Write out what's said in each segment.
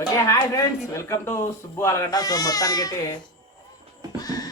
Okay hi friends. Welcome to Subbu Allagadda. So మొత్తానికి అయితే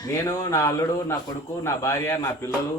నేను నా అల్లుడు నా కొడుకు నా భార్య నా పిల్లలు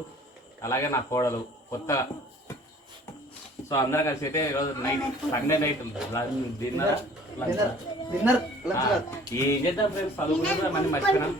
అలాగే నా కోడలు కొత్తగా. సో అందరం కలిసి అయితే ఈరోజు నైట్ సండే నైట్ డిన్నర్ ఏం చేద్దాం ఫ్రెండ్స్? చదువుకుంటే మళ్ళీ మర్చిపోయినాం.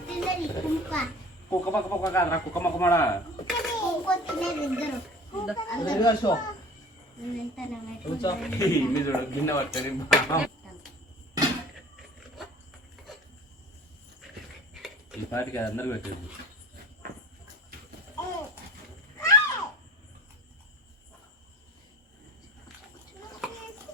కుక్క పక్క పక్క కాదురా కుక్క మొక్క మాడ? చూడు గిన్నె పట్టని ఈ పాటికి అందరు పెట్టేది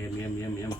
ఏం ఏం ఏం ఏం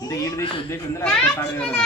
ఇంత ఈడు తీసి ఉద్దేశం ఉంది కొట్టాడు కదా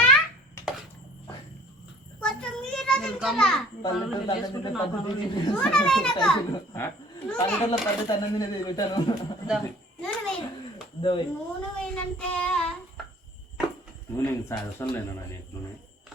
పల్లెటూరులో అన్నం తినే పద్ధతి ఆ? పల్లెటూరులో పద్ధతి అన్నం తినేది పెట్టాను. నూనె వేయనంటే నూనె ఇంకా అవసరం లేదు నా నీకు నూనె?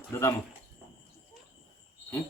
చూద్దాము ఉం?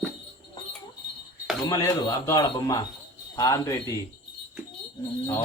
బొమ్మ లేదు అద్దోడ బొమ్మ. ఆంటు పెట్టి.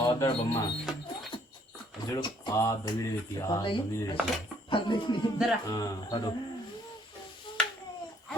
అద్దోడ బొమ్మ. చూడు ఆ దొమ్మిడి పెట్టి ఆ దొమ్మిడి పెట్టి. పదు.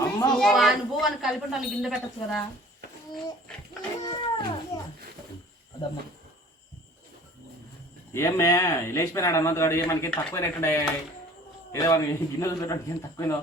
అమ్మ అనుభవాన్ని కలిపి ఉంటాను గిన్నె పెట్టచ్చు కదా. అదమ్మ. ఏమే లేచిపోయినాడు ఏ మనకి తక్కువ రేటుండే. ఏదో వాడిని గిన్నెలు పెట్టడానికి ఏం తక్కువైందో.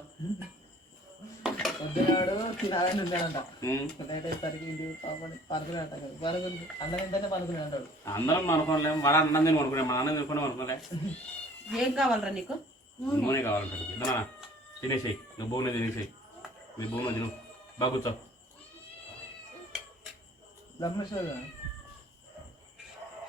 పొద్దునాడు తినాలని ఉంటాడంట ఉం. నైట్ అయ్యేసరికి ఇంటి పాపని పనుకునేట పనుకుని అన్నం తింటేనే పనుకునే అంటాడు అందరం అనుకోలేము వాడు అన్నం తిని అనుకునే మన అన్నం తినుకునే అనుకోలే ఏం కావాలరా నీకు? నూనె కావాలంటాడు ఇద్దనా? తినేసేయి నువ్వు భూమి తినేసేయి. మీ భూమి తిను. బాగా కూర్చో.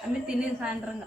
అమ్మి తిని సాయంత్రంగా.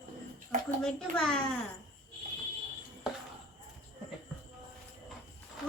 పెట్టు అశోక్ దా ఒకటి పెట్టు బా.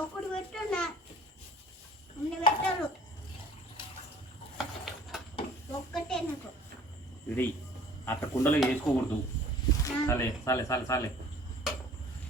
ఒకటి పెట్టు నా అన్ని పెట్టారు. ఒక్కటే నాకు. ఇది అట్ట కుండలో వేసుకోకూడదు. చాలే చాలే చాలే చాలే.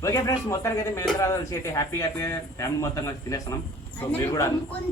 ఓకే ఫ్రెండ్స్ మొత్తానికి అయితే మేము కలిసి అయితే హ్యాపీ హ్యాపీ ఫ్యామిలీ మొత్తం కలిసి తినేస్తున్నాం. సో మీరు కూడా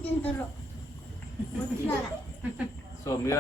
తింటారు. సో మీరు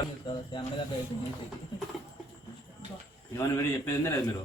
ఏమైనా వీడియో చెప్పేది ఉందా లేదు మీరు?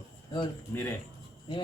మీరే.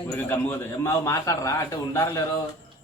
ఊరికి గమ్ముకోదు ఏమ్మా మాట్లాడరా? అంటే ఉండాలి లేరో.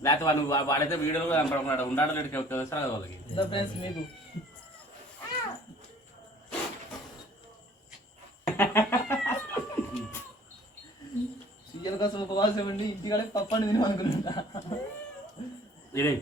లేకపోతే వాడు వాడైతే వీడియోలు కూడా కనపడకుండా ఉండాలి లేడు తెలుసా కదా వాళ్ళకి? కోసం ఉపవాసం ఉండి ఇంటికాడే పప్పండి తిని అనుకున్నా ఇదే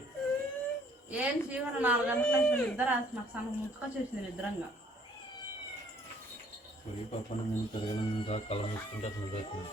ఏం చీకటి నాలుగు గంటల నుంచి ఇద్దరు నాకు సన్న ముట్టుక చేసింది నిద్రంగా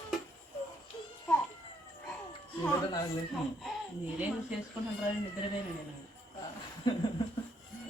సీఎల్ నాకు లేచింది మీరేం చేసుకుంటుంటారని నిద్రపోయినా నేను.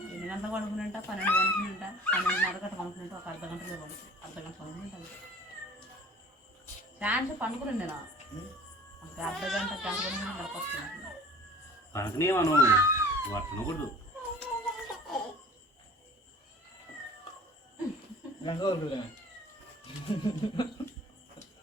ఎన్ని గంటలు పడుకునేంట? పన్నెండు పడుకునేంట పన్నెండున్నర గంట పడుకునేంట? ఒక అర్ధ గంటలో పడుకు అర్ధ గంట పడుకునేంట పనుకుని నేను. ఒక అర్ధ గంట గంట పడుకుని గడపొస్తున్నాను పనకనే మనం పట్టనకూడదు లంగా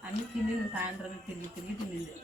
అన్ని తినింది సాయంత్రం తిరిగి తిరిగి తినింది.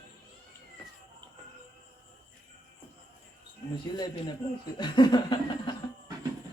మిషన్లు అయిపోయినప్పుడు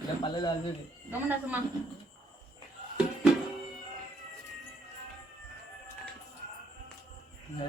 ఇలా పల్లెలు ఆల్రెడీ. గమనించమ్మా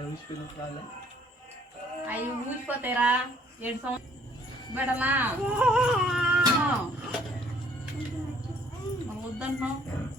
ఊసిపోయినప్పుడు రాలే అవి ఊసిపోతాయిరా. ఏడు సంవత్సరం బెడలా వద్దంటున్నావు నువ్వు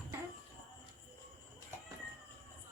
బాగా వేసుకోవే జాకెట్ లూజింది ఇంకా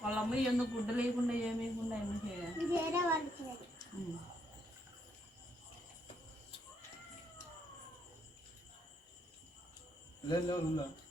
వాళ్ళ అమ్మ ఎందుకు గుడ్డ లేకుండా ఏమి లేకుండా ఏమి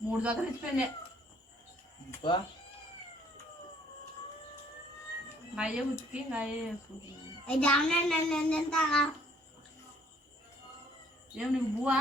మూడు దగ్గర ఇచ్చిపోయింది బా అయ్యే ఉతికి నన్ను ఎంత ఏం నీకు బువ్వా?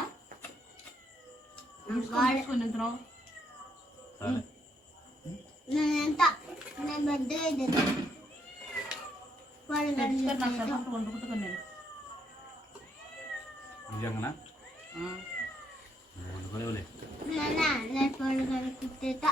కుట్టేతా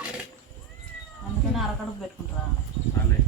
అందుకని అరకడుపు పెట్టుకుంటారా చాలే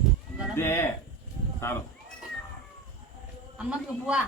బువ్వా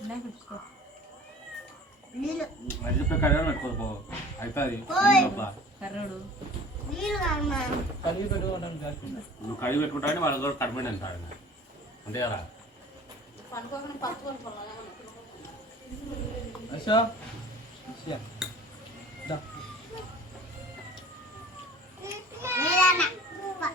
ఇలా పెట్టుకో అది చెప్పే కడిగా పెట్టుకోపో అవుతుంది. కర్రోడు. పెట్టుకుంటాను కాకుండా. నువ్వు కడిగి పెట్టుకుంటావని వాళ్ళు కూడా కడిపోయింది అంటారు అంతే కదా అశా?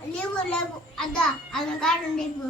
లేవు లేవు. అద్దా అది కాడు నీకు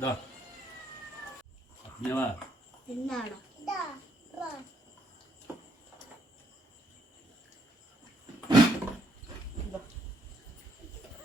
దో. ఏవా తిన్నాడు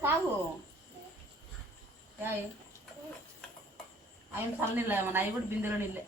తాగు. యాయ్ అవి చల్ల నీళ్ళు ఏమన్నా అవి కూడా బిందెలో నీళ్ళే.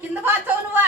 కింద పాచావు నువ్వా.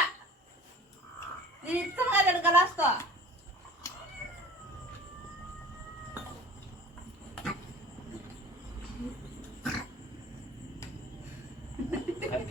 నేను ఇస్తాను కదా గలాస్తో.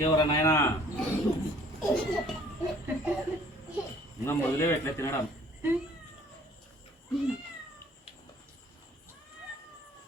ఎవరా నాయనా? ఇంకా మొదలే పెట్టలే తినడం?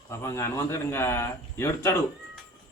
పాపం ఇంకా హనుమంతుడు ఇంకా ఏడుతాడు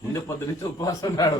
ముందే పొద్దు నుంచి ఉపవాసం ఉన్నాడు.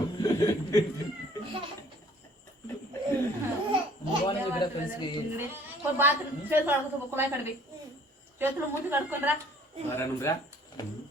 చేతులు మూతి కడుక్కొని రా.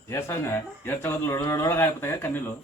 చేస్తాం ఏడ్చవద్దు లోడ కాకపోతాయి కదా కన్నీళ్ళు.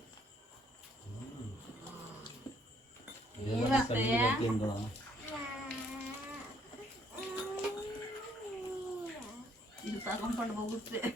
ఇది సగం పండు పోగుస్తే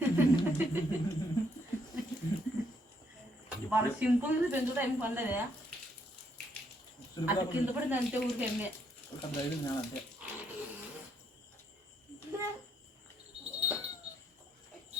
వాళ్ళు సింపుల్ పెంచుతా ఏం పండదే. అట్లా కింద పడింది అంతే ఊరికి ఎమ్మె ఒక ధైర్యం నేను అంతే.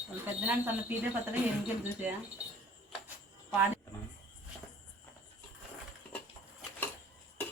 వాళ్ళు పెద్దనాన్ని సన్న పీదే పత్తలే ఎన్నికలు చూసా. పాడి.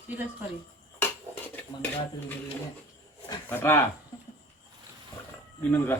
తీరేసుకోరి మన రాత్రి వెళ్ళి పట్రా గిన్నెందుకురా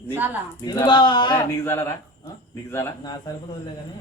నీ- చాలా. నీకు నీకు చాలరా? నీకు చాలా నా సరిపోతుందిలే కానీ.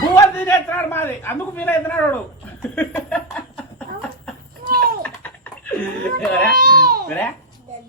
భూవా తినేస్తున్నాడు మాది. అందుకు మీరు ఎత్తున్నాడు వాడు.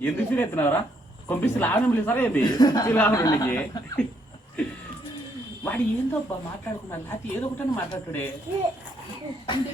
ఎందుకు ఫీల్ ఎత్తున్నావురా పంపిస్తే లావణ్యం పిలుస్తారా ఏంది? ఫీల్ లావణ్యకి వాడు ఏందో అబ్బా మాట్లాడుకున్నా లేకపోతే ఏదో ఒకటి మాట్లాడుతాడే.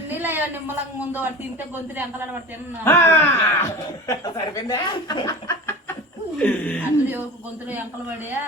నీళ్ళ నిమ్మలంగా ముందు వాడు తింటే గొంతులు ఎంకలాడ పడితే సరిపోయిందా? అందులో ఎవరికి గొంతులు ఎంకలు పడియా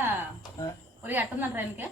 ఒరి ఆయనకి?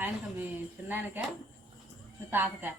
ఆయనకి మీ చిన్న ఆయనకే మీ తాతకే?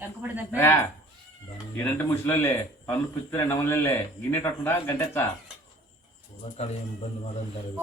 ఎంక పడిందంటే ఈడంటే ముసలోళ్ళే. పనులు పుచ్చితే నమ్మలే గిన్నెటట్టుండా గంటెచ్చా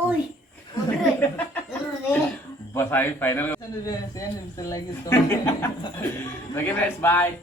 ఓయ్ సాయి ఫైనల్ సేమ్ నిమిషం లైక్ ఇస్తాం ఓకే ఫ్రెండ్స్ బాయ్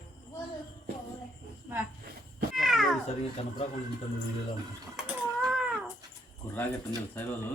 కుర్రాగా ఎట్టుంది తెలుసా ఈరోజు?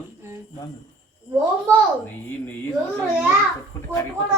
నెయ్యి నెయ్యి కొట్టుకుంటా